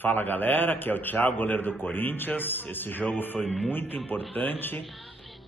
Fala galera, aqui é o Thiago, goleiro do Corinthians. Esse jogo foi muito importante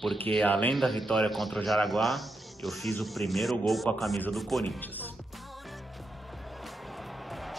porque além da vitória contra o Jaraguá, eu fiz o primeiro gol com a camisa do Corinthians.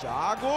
Thiago!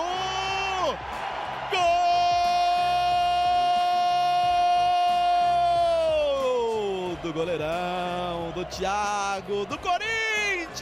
Gol do goleirão do Thiago do Corinthians!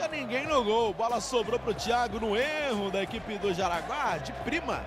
Tinha ninguém no gol. Bola sobrou pro Thiago no erro da equipe do Jaraguá, de prima.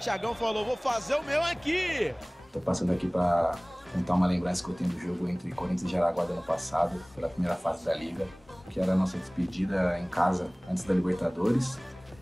Thiagão falou: vou fazer o meu aqui. Tô passando aqui para contar uma lembrança que eu tenho do jogo entre Corinthians e Jaraguá do ano passado, pela primeira fase da Liga, que era a nossa despedida em casa antes da Libertadores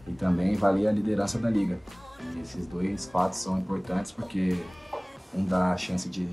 e também valia a liderança da Liga. E esses dois fatos são importantes porque um dá a chance de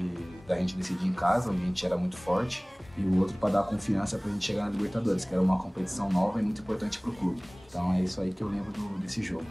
da gente decidir em casa, onde a gente era muito forte, e o outro para dar confiança para a gente chegar na Libertadores, que era uma competição nova e muito importante para o clube. Então é isso aí que eu lembro do, desse jogo.